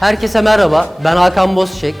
Herkese merhaba, ben Hakan Bozçek.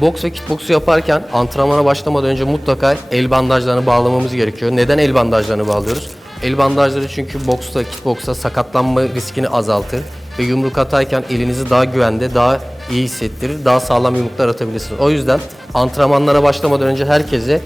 Boks ve kickboksu yaparken antrenmana başlamadan önce mutlaka el bandajlarını bağlamamız gerekiyor. Neden el bandajlarını bağlıyoruz? El bandajları çünkü boksta, kickboksta sakatlanma riskini azaltır ve yumruk atarken elinizi daha güvende, daha iyi hissettirir, daha sağlam yumruklar atabilirsiniz. O yüzden antrenmanlara başlamadan önce herkese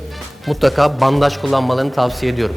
mutlaka bandaj kullanmalarını tavsiye ediyorum.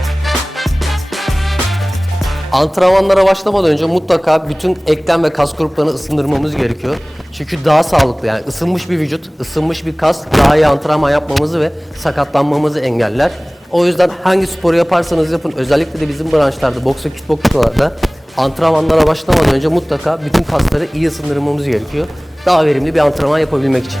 Antrenmanlara başlamadan önce mutlaka bütün eklem ve kas gruplarını ısındırmamız gerekiyor. Çünkü daha sağlıklı yani ısınmış bir vücut, ısınmış bir kas daha iyi antrenman yapmamızı ve sakatlanmamızı engeller. O yüzden hangi sporu yaparsanız yapın özellikle de bizim branşlarda boks ve kickbokslarda antrenmanlara başlamadan önce mutlaka bütün kasları iyi ısındırmamız gerekiyor. Daha verimli bir antrenman yapabilmek için.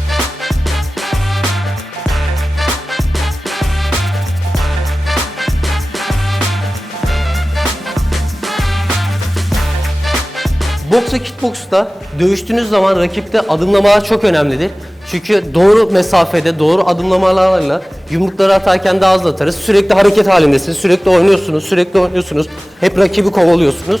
Boks ve kickboksta dövüştüğünüz zaman rakipte adımlamalar çok önemlidir. Çünkü doğru mesafede, doğru adımlamalarla yumrukları atarken daha hızlı atarız. Sürekli hareket halindesiniz, sürekli oynuyorsunuz, sürekli oynuyorsunuz. Hep rakibi kovalıyorsunuz.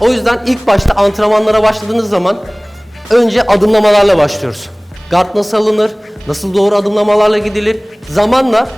O yüzden ilk başta antrenmanlara başladığınız zaman önce adımlamalarla başlıyoruz. Guard nasıl alınır, nasıl doğru adımlamalarla gidilir. Zamanla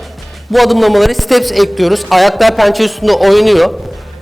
bu adımlamaları steps ekliyoruz. Ayaklar pençe üstünde oynuyor.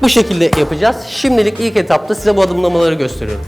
Bu şekilde yapacağız. Şimdilik ilk etapta size bu adımlamaları gösteriyorum.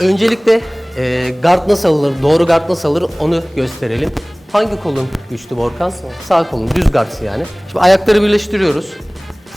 Öncelikle e, guard nasıl alınır, doğru guard nasıl alınır onu gösterelim. Hangi kolun güçlü Borkan? Sağ kolun, düz guard yani. Şimdi ayakları birleştiriyoruz.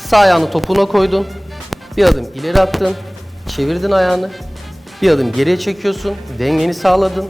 Sağ ayağını topuna koydun. Bir adım ileri attın. Çevirdin ayağını. Bir adım geriye çekiyorsun. Dengeni sağladın.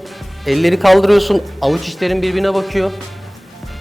Elleri kaldırıyorsun. Avuç içlerin birbirine bakıyor.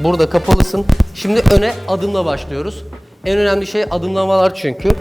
Burada kapalısın. Şimdi öne adımla başlıyoruz. En önemli şey adımlamalar çünkü.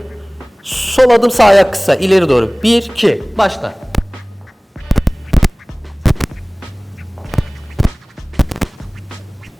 Sol adım sağ ayak kısa. ileri doğru. 1, 2. Başla.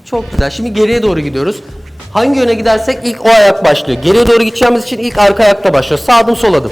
Çok güzel. Şimdi geriye doğru gidiyoruz. Hangi yöne gidersek ilk o ayak başlıyor. Geriye doğru gideceğimiz için ilk arka ayakta başlıyor. Sağ adım sol adım.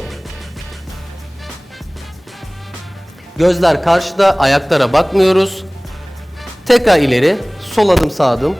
Gözler karşıda, ayaklara bakmıyoruz. Tekrar ileri, sol adım sağ adım.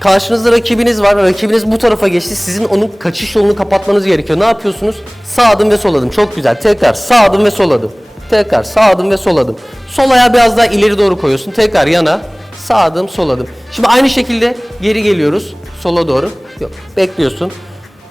Karşınızda rakibiniz var. Rakibiniz bu tarafa geçti. Sizin onun kaçış yolunu kapatmanız gerekiyor. Ne yapıyorsunuz? Sağ adım ve sol adım. Çok güzel. Tekrar sağ adım ve sol adım. Tekrar sağ adım ve sol adım. Sol ayağı biraz daha ileri doğru koyuyorsun. Tekrar yana. Sağ adım, sol adım. Şimdi aynı şekilde geri geliyoruz. Sola doğru. Yok. Bekliyorsun.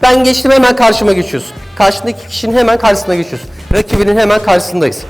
Ben geçtim hemen karşıma geçiyorsun. Karşındaki kişinin hemen karşısına geçiyorsun. Rakibinin hemen karşısındayız.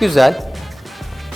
Güzel.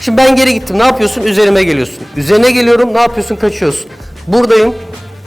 Şimdi ben geri gittim. Ne yapıyorsun? Üzerime geliyorsun. Üzerine geliyorum. Ne yapıyorsun? Kaçıyorsun. Buradayım.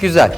Güzel.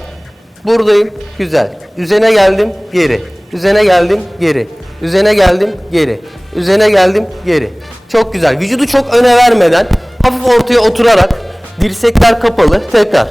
Buradayım. Güzel. Üzerine geldim. Geri. Üzerine geldim. Geri. Üzerine geldim. Geri. Üzerine geldim. Geri. Çok güzel. Vücudu çok öne vermeden hafif ortaya oturarak dirsekler kapalı. Tekrar.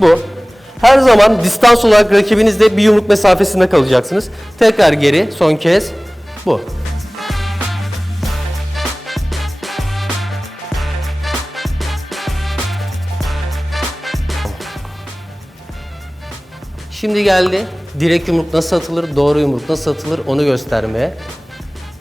Bu. Her zaman distans olarak rakibinizle bir yumruk mesafesinde kalacaksınız. Tekrar geri. Son kez. Bu. Şimdi geldi direk yumruk nasıl atılır, doğru yumruk nasıl atılır onu göstermeye.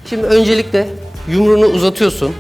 Şimdi öncelikle yumruğunu uzatıyorsun.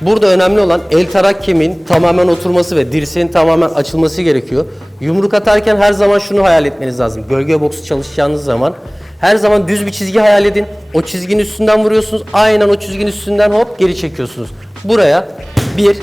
Burada önemli olan el tarak kemiğin tamamen oturması ve dirseğin tamamen açılması gerekiyor. Yumruk atarken her zaman şunu hayal etmeniz lazım. Gölge boksu çalışacağınız zaman her zaman düz bir çizgi hayal edin. O çizginin üstünden vuruyorsunuz. Aynen o çizginin üstünden hop geri çekiyorsunuz. Buraya bir,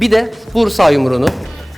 bir de vur sağ yumruğunu.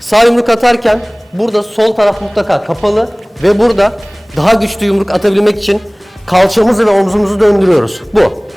Sağ yumruk atarken burada sol taraf mutlaka kapalı ve burada daha güçlü yumruk atabilmek için kalçamızı ve omzumuzu döndürüyoruz. Bu.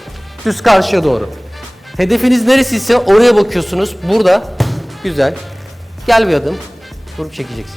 Düz karşıya doğru. Hedefiniz neresiyse oraya bakıyorsunuz. Burada. Güzel. Gel bir adım. Vurup çekeceksin.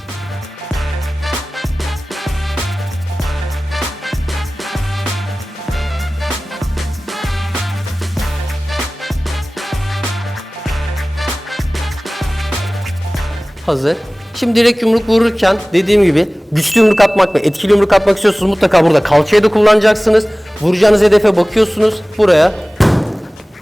Hazır. Şimdi direkt yumruk vururken dediğim gibi güçlü yumruk atmak ve etkili yumruk atmak istiyorsunuz mutlaka burada kalçayı da kullanacaksınız. Vuracağınız hedefe bakıyorsunuz. Buraya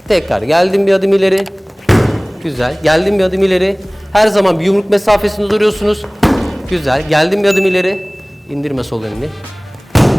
tekrar geldim bir adım ileri. Güzel. Geldim bir adım ileri. Her zaman bir yumruk mesafesinde duruyorsunuz. Güzel. Geldim bir adım ileri. İndirme sol elini.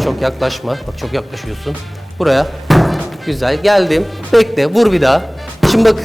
Çok yaklaşma. Bak çok yaklaşıyorsun. Buraya. Güzel. Geldim. Bekle. Vur bir daha. Şimdi bak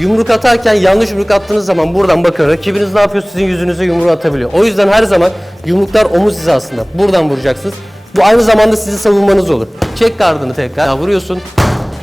yumruk atarken yanlış yumruk attığınız zaman buradan bakın rakibiniz ne yapıyor sizin yüzünüze yumruğu atabiliyor. O yüzden her zaman yumruklar omuz hizasında. Buradan vuracaksınız. Bu aynı zamanda sizi savunmanız olur. Çek gardını tekrar. Ya vuruyorsun.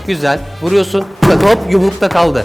Güzel. Vuruyorsun. Bak hop yumrukta kaldı.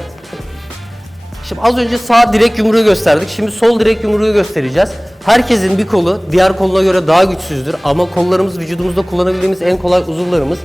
Şimdi az önce sağ direk yumruğu gösterdik. Şimdi sol direk yumruğu göstereceğiz. Herkesin bir kolu diğer koluna göre daha güçsüzdür ama kollarımız vücudumuzda kullanabildiğimiz en kolay uzuvlarımız.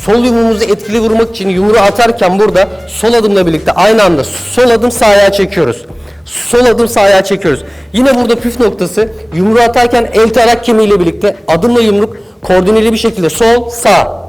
Sol yumruğumuzu etkili vurmak için yumruğu atarken burada sol adımla birlikte aynı anda sol adım sağ ayağa çekiyoruz. Sol adım sağ ayağa çekiyoruz. Yine burada püf noktası yumruğu atarken el tarak kemiğiyle birlikte adımla yumruk koordineli bir şekilde sol sağ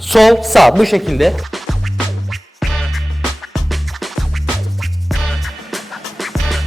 sol sağ bu şekilde.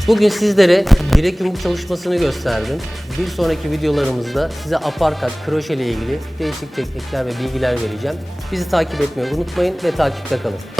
Bugün sizlere direk yumruk çalışmasını gösterdim. Bir sonraki videolarımızda size aparkat, kroşe ile ilgili değişik teknikler ve bilgiler vereceğim. Bizi takip etmeyi unutmayın ve takipte kalın.